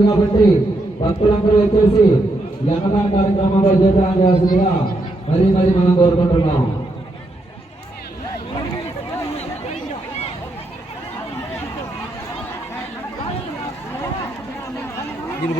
కాబట్టి భక్తులందరూ వచ్చేసి అన్నదాన కార్యక్రమంలో చేయాలని చేయాల్సిందిగా మరీ మరీ మనం కోరుకుంటున్నాం. దీని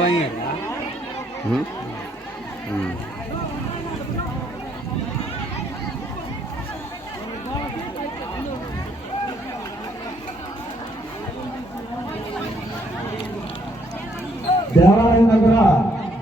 దేవాలయం దగ్గర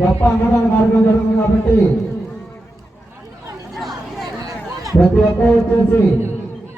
గొప్ప అన్నదాన కార్యక్రమం జరుగుతుంది కాబట్టి ప్రతి ఒక్కరు వచ్చేసి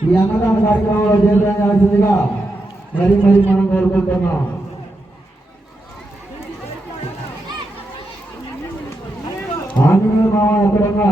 ఈ అన్నదాన కార్యక్రమంలో చేరడం కావాల్సిందిగా మరి మరి మనం కోరుకుంటున్నాం. ఆంజనేయ మామ ఎక్కడన్నా?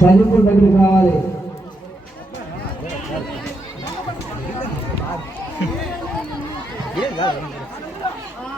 చదువుకుల దగ్గరికి రావాలి.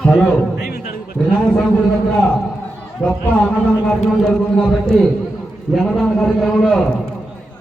హలో. వినాయక స్వామి దగ్గర గొప్ప అన్నదాన కార్యక్రమం జరుగుతుంది కాబట్టి ఈ అన్నదాన కార్యక్రమంలో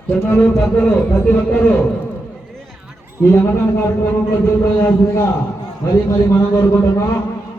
చిన్నలు పెద్దలు ప్రతి ఒక్కరూ ఈ అన్నదాన కార్యక్రమంలో చేయాల్సిందిగా మరి మరి మనం కోరుకుంటున్నాం.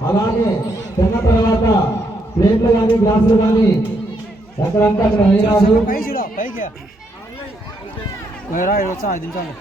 అలాగే తిన్న తర్వాత ప్లేట్లు కానీ గ్లాసులు కానీ ఎక్కడంటే అక్కడ వేయరాదు ఐదు నిమిషాలు.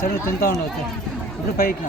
సరే తింటా ఉండవచ్చు ఇప్పుడు పైకి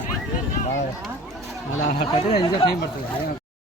కట్టే ఐదు నిమిషాలు టైం పడుతుంది.